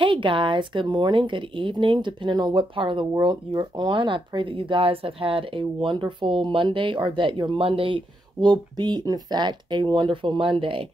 Hey guys, good morning, good evening, depending on what part of the world you're on. I pray that you guys have had a wonderful Monday or that your Monday will be, in fact, a wonderful Monday.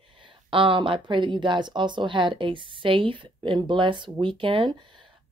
Um, I pray that you guys also had a safe and blessed weekend.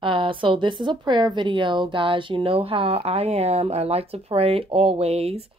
Uh, so, this is a prayer video, guys. You know how I am. I like to pray always.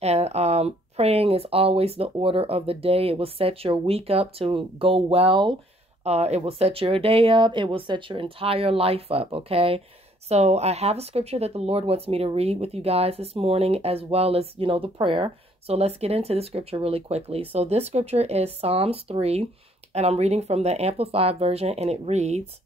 And um, praying is always the order of the day. It will set your week up to go well uh, it will set your day up. It will set your entire life up. Okay. So I have a scripture that the Lord wants me to read with you guys this morning, as well as, you know, the prayer. So let's get into the scripture really quickly. So this scripture is Psalms 3, and I'm reading from the Amplified Version, and it reads,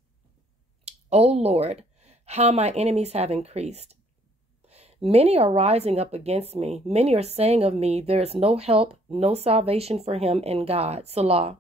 O Lord, how my enemies have increased. Many are rising up against me. Many are saying of me, There is no help, no salvation for him in God. Selah.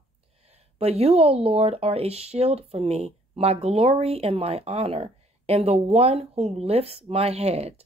But you, O Lord, are a shield for me, my glory and my honor, and the one who lifts my head.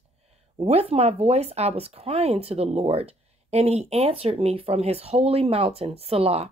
With my voice I was crying to the Lord, and he answered me from his holy mountain, Selah.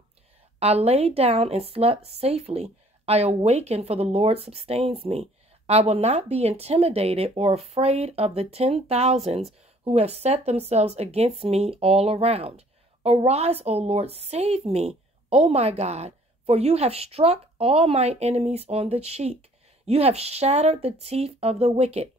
I lay down and slept safely. I awakened, for the Lord sustains me. I will not be intimidated or afraid of the ten thousands who have set themselves against me all around. Arise, O Lord, save me, O my God. For you have struck all my enemies on the cheek. You have shattered the teeth of the wicked.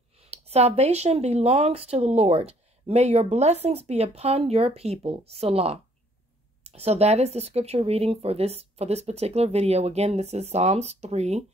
Salvation belongs to the Lord. May your blessings be upon your people. Selah. So that is the scripture reading for this for this particular video. Again, this is Psalms 3.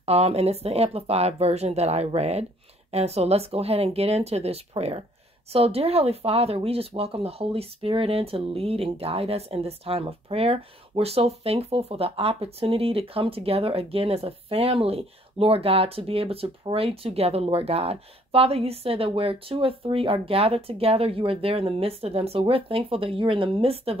Um, and it's the amplified version that I read. And so let's go ahead and get into this prayer. So, dear Heavenly Father, we just welcome the Holy Spirit in to lead and guide us in this time of prayer. We're so thankful for the opportunity to come together again as a family, Lord God, to be able to pray together, Lord God. Father, you said that where two or three are gathered together, you are there in the midst of them. So we're thankful that you're in the midst of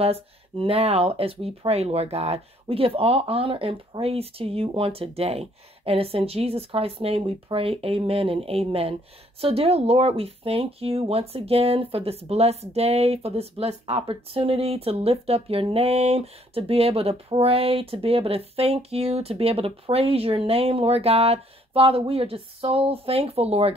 us now as we pray, Lord God. We give all honor and praise to you on today. And it's in Jesus Christ's name we pray. Amen and amen. So, dear Lord, we thank you once again for this blessed day, for this blessed opportunity to lift up your name, to be able to pray, to be able to thank you, to be able to praise your name, Lord God. Father, we are just so thankful, Lord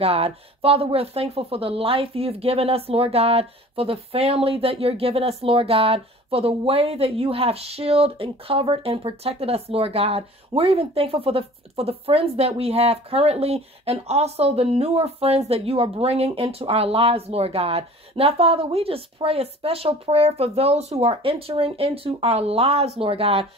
God. Father, we're thankful for the life you've given us, Lord God, for the family that you're giving us, Lord God for the way that you have shielded and covered and protected us, Lord God. We're even thankful for the for the friends that we have currently and also the newer friends that you are bringing into our lives, Lord God. Now, Father, we just pray a special prayer for those who are entering into our lives, Lord God,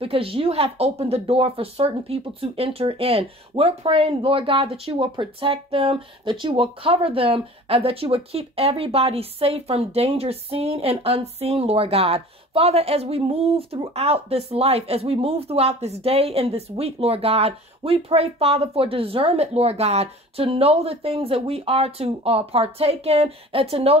because you have opened the door for certain people to enter in. We're praying, Lord God, that you will protect them, that you will cover them, and that you will keep everybody safe from danger seen and unseen, Lord God. Father, as we move throughout this life, as we move throughout this day and this week, Lord God, we pray, Father, for discernment, Lord God, to know the things that we are to uh, partake in and to know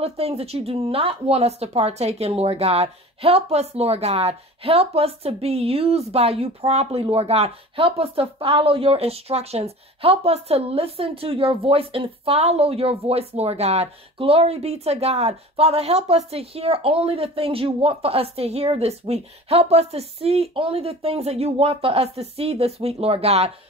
the things that you do not want us to partake in, Lord God. Help us, Lord God. Help us to be used by you properly, Lord God. Help us to follow your instructions. Help us to listen to your voice and follow your voice, Lord God. Glory be to God. Father, help us to hear only the things you want for us to hear this week. Help us to see only the things that you want for us to see this week, Lord God.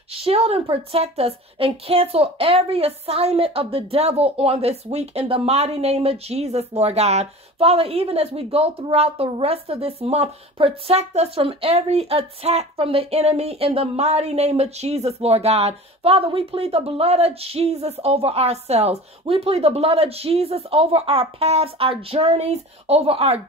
Shield and protect us and cancel every assignment of the devil on this week in the mighty name of Jesus, Lord God. Father, even as we go throughout the rest of this month, protect us from every attack from the enemy in the mighty name of Jesus, Lord God. Father, we plead the blood of Jesus over ourselves. We plead the blood of Jesus over our paths, our journeys, over our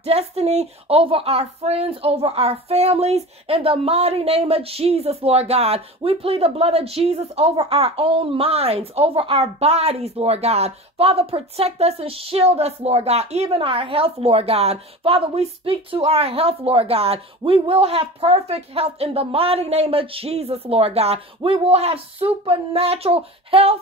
destiny, over our friends, over our families, in the mighty name of Jesus, Lord God. We plead the blood of Jesus over our own minds, over our bodies, Lord God. Father, protect us and shield us, Lord God, even our health, Lord God. Father, we speak to our health, Lord God. We will have perfect health in the mighty name of Jesus, Lord God. We will have supernatural health.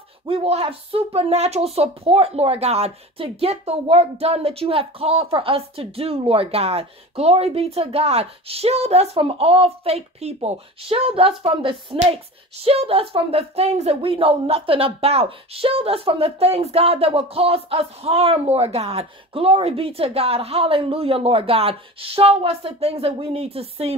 We will have supernatural support, Lord God, to get the work done that you have called for us to do, Lord God. Glory be to God. Shield us from all fake people. Shield us from the snakes. Shield us from the things that we know nothing about. Shield us from the things, God, that will cause us harm, Lord God. Glory be to God. Hallelujah, Lord God. Show us the things that we need to see,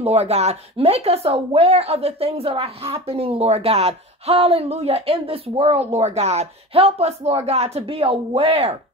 Lord God. Make us aware of the things that are happening, Lord God. Hallelujah, in this world, Lord God. Help us, Lord God, to be aware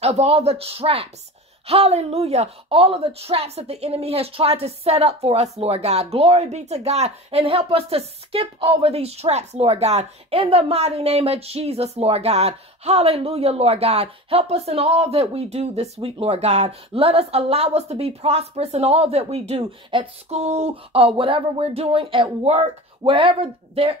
of all the traps Hallelujah. All of the traps that the enemy has tried to set up for us, Lord God. Glory be to God. And help us to skip over these traps, Lord God. In the mighty name of Jesus, Lord God. Hallelujah, Lord God. Help us in all that we do this week, Lord God. Let us allow us to be prosperous in all that we do at school or whatever we're doing at work wherever there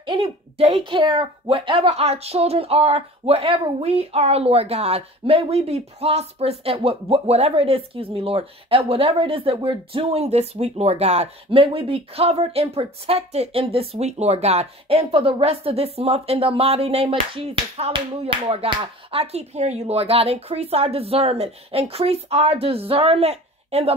any daycare, wherever our children are, wherever we are, Lord God, may we be prosperous at what, whatever it is, excuse me, Lord, at whatever it is that we're doing this week, Lord God. May we be covered and protected in this week, Lord God, and for the rest of this month in the mighty name of Jesus. Hallelujah, Lord God. I keep hearing you, Lord God. Increase our discernment, increase our discernment in the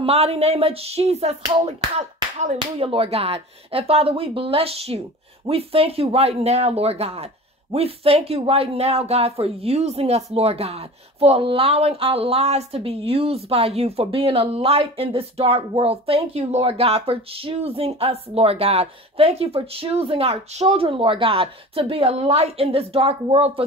mighty name of Jesus. Holy Hallelujah, Lord God. And Father, we bless you. We thank you right now, Lord God. We thank you right now, God, for using us, Lord God, for allowing our lives to be used by you, for being a light in this dark world. Thank you, Lord God, for choosing us, Lord God. Thank you for choosing our children, Lord God, to be a light in this dark world for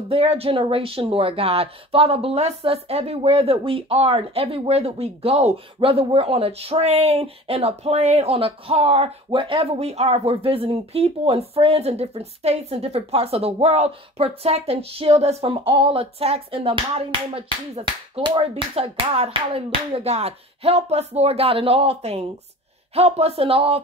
their generation, Lord God. Father, bless us everywhere that we are and everywhere that we go, whether we're on a train, in a plane, on a car, wherever we are, if we're visiting people and friends in different states and different parts of the world protect and shield us from all attacks in the mighty name of Jesus. Glory be to God. Hallelujah, God. Help us, Lord God, in all things. Help us in all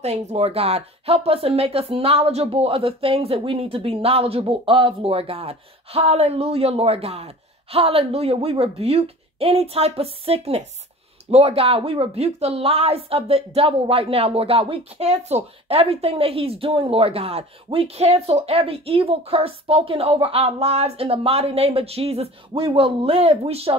things, Lord God. Help us and make us knowledgeable of the things that we need to be knowledgeable of, Lord God. Hallelujah, Lord God. Hallelujah. We rebuke any type of sickness Lord God, we rebuke the lies of the devil right now, Lord God. We cancel everything that he's doing, Lord God. We cancel every evil curse spoken over our lives in the mighty name of Jesus. We will live. We shall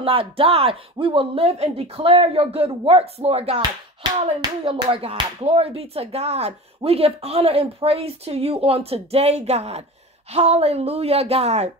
not die. We will live and declare your good works, Lord God. Hallelujah, Lord God. Glory be to God. We give honor and praise to you on today, God. Hallelujah, God.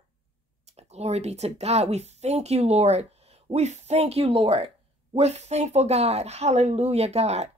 Glory be to God. We thank you, Lord. We thank you, Lord. We're thankful, God. Hallelujah, God.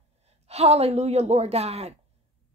Hallelujah, Lord God.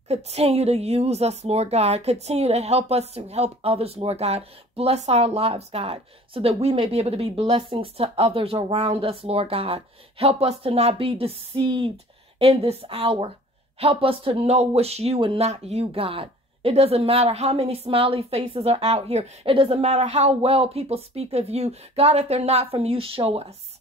Continue to use us, Lord God. Continue to help us to help others, Lord God. Bless our lives, God, so that we may be able to be blessings to others around us, Lord God. Help us to not be deceived in this hour. Help us to know what's you and not you, God. It doesn't matter how many smiley faces are out here. It doesn't matter how well people speak of you. God, if they're not from you, show us.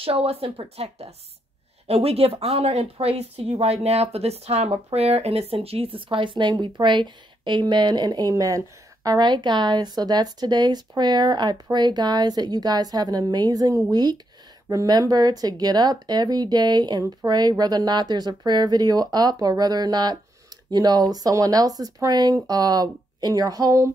Show us and protect us. And we give honor and praise to you right now for this time of prayer. And it's in Jesus Christ's name we pray. Amen and amen. All right, guys. So that's today's prayer. I pray, guys, that you guys have an amazing week. Remember to get up every day and pray, whether or not there's a prayer video up or whether or not, you know, someone else is praying. Uh, in your home,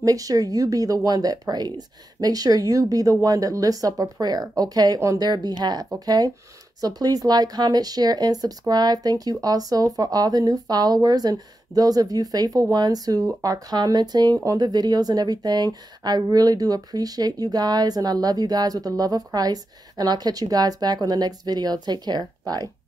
make sure you be the one that prays. Make sure you be the one that lifts up a prayer, okay, on their behalf, okay? So please like, comment, share, and subscribe. Thank you also for all the new followers and those of you faithful ones who are commenting on the videos and everything. I really do appreciate you guys, and I love you guys with the love of Christ. And I'll catch you guys back on the next video. Take care. Bye.